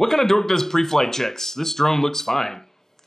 What kind of dork does pre-flight checks? This drone looks fine.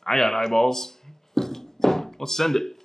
I got eyeballs. Let's send it.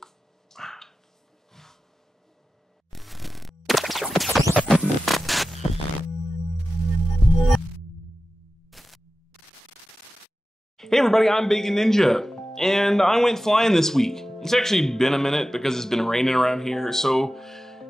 Hey everybody, I'm Bacon Ninja, and I went flying this week. It's actually been a minute because it's been raining around here, so,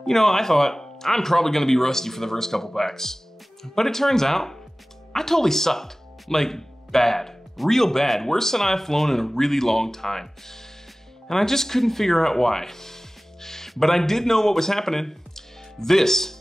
you know, I thought I'm probably gonna be rusty for the first couple packs. But it turns out, I totally sucked. Like, bad. Real bad. Worse than I've flown in a really long time. And I just couldn't figure out why. But I did know what was happening. This.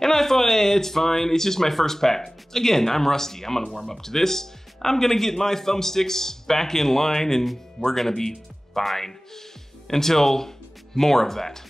And I thought, eh, it's fine, it's just my first pack. Again, I'm rusty, I'm gonna warm up to this. I'm gonna get my thumbsticks back in line and we're gonna be fine. Until more of that.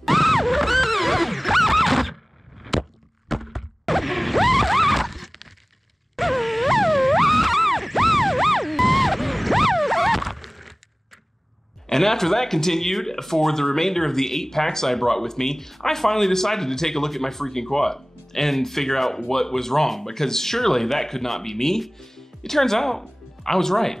And after that continued, for the remainder of the eight packs I brought with me, I finally decided to take a look at my freaking quad and figure out what was wrong, because surely that could not be me. It turns out, I was right.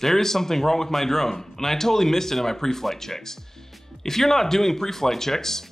There is something wrong with my drone, and I totally missed it in my pre-flight checks. If you're not doing pre-flight checks,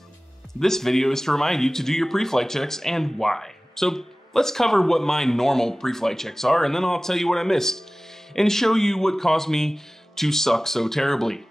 this video is to remind you to do your pre-flight checks and why. So let's cover what my normal pre-flight checks are, and then I'll tell you what I missed, and show you what caused me to suck so terribly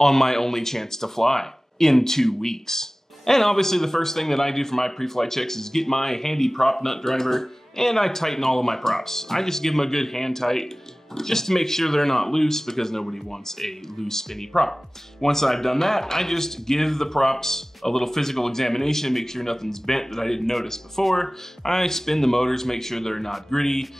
on my only chance to fly in two weeks. And obviously the first thing that I do for my pre-flight checks is get my handy prop nut driver and I tighten all of my props. I just give them a good hand tight just to make sure they're not loose because nobody wants a loose spinny prop. Once I've done that, I just give the props a little physical examination, make sure nothing's bent that I didn't notice before. I spin the motors, make sure they're not gritty.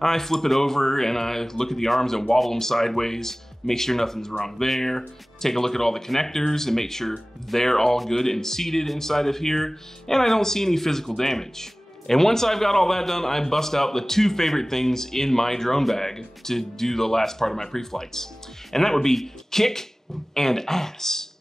I flip it over and I look at the arms and wobble them sideways make sure nothing's wrong there. Take a look at all the connectors and make sure they're all good and seated inside of here. And I don't see any physical damage. And once I've got all that done, I bust out the two favorite things in my drone bag to do the last part of my pre-flights. And that would be kick and ass.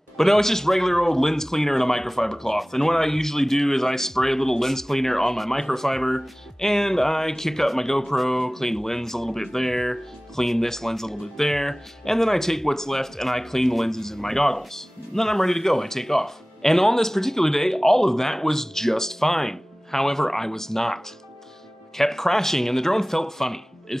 But no, it's just regular old lens cleaner and a microfiber cloth. And what I usually do is I spray a little lens cleaner on my microfiber and I kick up my GoPro, clean the lens a little bit there, clean this lens a little bit there, and then I take what's left and I clean the lenses in my goggles. And then I'm ready to go, I take off. And on this particular day, all of that was just fine. However, I was not. I kept crashing and the drone felt funny. It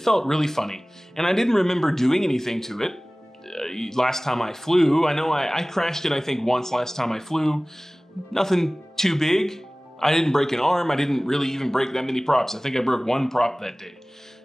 felt really funny. And I didn't remember doing anything to it uh, last time I flew. I know I, I crashed it, I think, once last time I flew. Nothing too big. I didn't break an arm. I didn't really even break that many props. I think I broke one prop that day.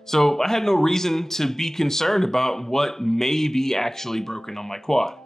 So I had no reason to be concerned about what may be actually broken on my quad.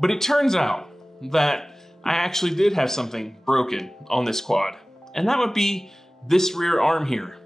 But it turns out that I actually did have something broken on this quad. And that would be this rear arm here.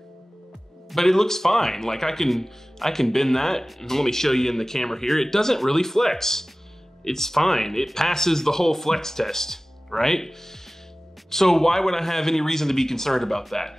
But it looks fine. Like I can I can bend that. Let me show you in the camera here. It doesn't really flex. It's fine. It passes the whole flex test, right? So why would I have any reason to be concerned about that?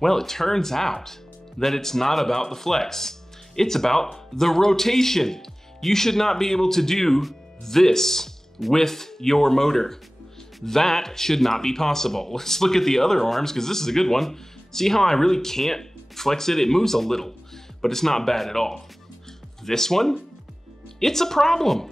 Well, it turns out that it's not about the flex. It's about the rotation. You should not be able to do this with your motor. That should not be possible. Let's look at the other arms because this is a good one. See how I really can't flex it? It moves a little but it's not bad at all. This one, it's a problem.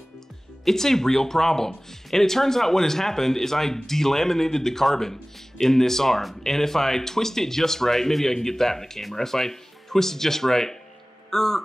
It's a real problem. And it turns out what has happened is I delaminated the carbon in this arm. And if I twist it just right, maybe I can get that in the camera. If I twist it just right, er,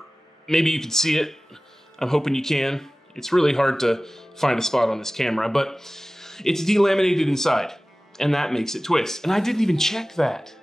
maybe you can see it. I'm hoping you can. It's really hard to find a spot on this camera, but it's delaminated inside and that makes it twist. And I didn't even check that.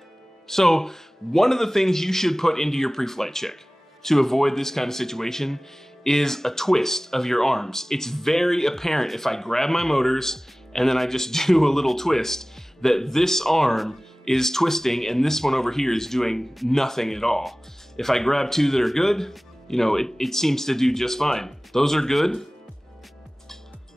So one of the things you should put into your pre-flight check to avoid this kind of situation is a twist of your arms. It's very apparent if I grab my motors and then I just do a little twist that this arm is twisting and this one over here is doing nothing at all. If I grab two that are good, you know, it, it seems to do just fine. Those are good.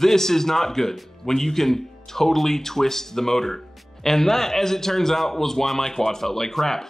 This is not good when you can totally twist the motor. And that, as it turns out, was why my quad felt like crap.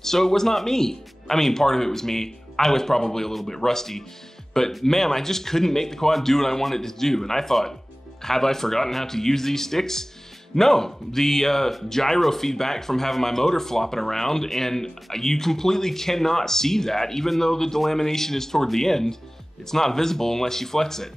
So it was not me. I mean, part of it was me. I was probably a little bit rusty, but man, I just couldn't make the quad do what I wanted to do. And I thought, Have I forgotten how to use these sticks? No, the uh, gyro feedback from having my motor flopping around, and you completely cannot see that, even though the delamination is toward the end. It's not visible unless you flex it.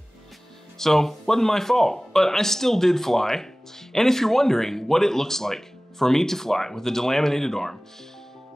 So, wasn't my fault, but I still did fly. And if you're wondering what it looks like for me to fly with a delaminated arm,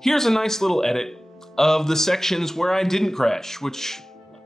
here's a nice little edit of the sections where I didn't crash, which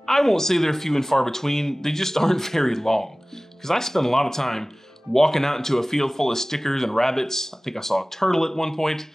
I won't say they're few and far between, they just aren't very long. Because I spent a lot of time walking out into a field full of stickers and rabbits. I think I saw a turtle at one point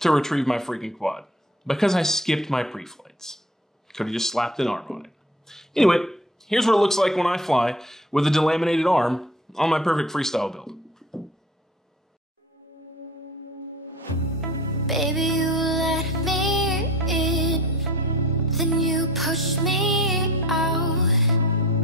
to retrieve my freaking quad because I skipped my pre-flights. Could have just slapped an arm on it. Anyway, here's what it looks like when I fly with a delaminated arm on my perfect freestyle build. Baby, you let me in, then you push me out.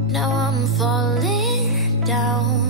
Now I'm falling down.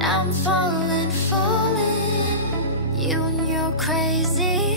I'm falling, falling. You and your crazy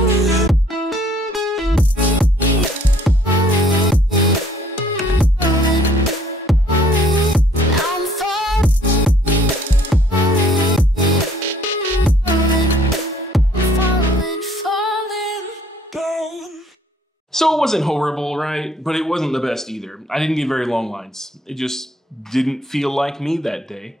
So it wasn't horrible, right? But it wasn't the best either. I didn't get very long lines. It just didn't feel like me that day.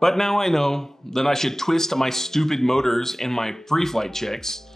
But now I know that I should twist my stupid motors and my pre-flight checks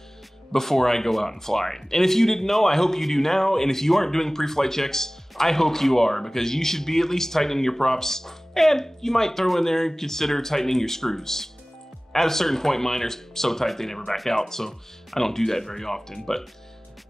before I go out and fly. And if you didn't know, I hope you do now. And if you aren't doing pre-flight checks, I hope you are because you should be at least tightening your props and you might throw in there and consider tightening your screws. At a certain point, mine are so tight they never back out, so I don't do that very often. But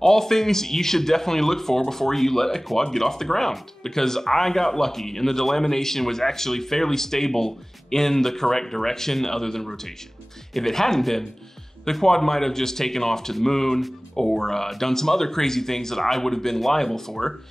all things you should definitely look for before you let a quad get off the ground because I got lucky and the delamination was actually fairly stable in the correct direction other than rotation. If it hadn't been, the quad might have just taken off to the moon or uh, done some other crazy things that I would have been liable for.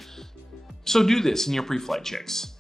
So do this in your pre-flight checks.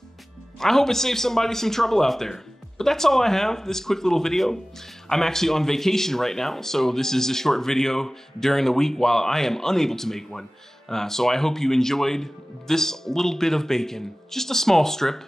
I hope it saves somebody some trouble out there. But that's all I have, this quick little video. I'm actually on vacation right now, so this is a short video during the week while I am unable to make one. Uh, so I hope you enjoyed this little bit of bacon. Just a small strip.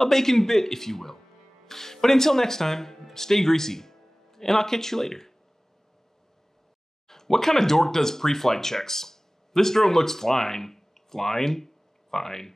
A bacon bit, if you will. But until next time, stay greasy, and I'll catch you later. What kind of dork does pre-flight checks? This drone looks fine. Flying? Fine.